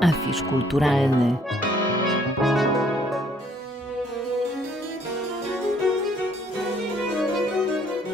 Afisz kulturalny.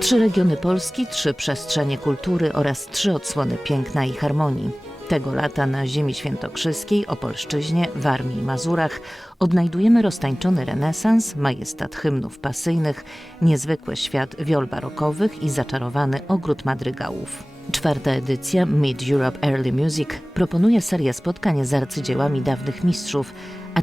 Trzy regiony Polski, trzy przestrzenie kultury oraz trzy odsłony piękna i harmonii. Tego lata na ziemi świętokrzyskiej, Opolszczyźnie, Warmii i Mazurach odnajdujemy roztańczony renesans, majestat hymnów pasyjnych, niezwykły świat wiol barokowych i zaczarowany ogród madrygałów. Czwarta edycja Mid Europe Early Music proponuje serię spotkań z arcydziełami dawnych mistrzów, a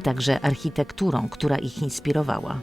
także architekturą, która ich inspirowała.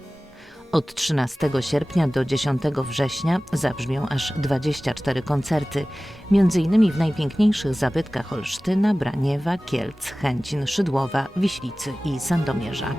Od 13 sierpnia do 10 września zabrzmią aż 24 koncerty, m.in. w najpiękniejszych zabytkach Olsztyna, Braniewa, Kielc, Chęcin, Szydłowa, Wiślicy i Sandomierza.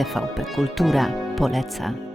TVP Kultura poleca.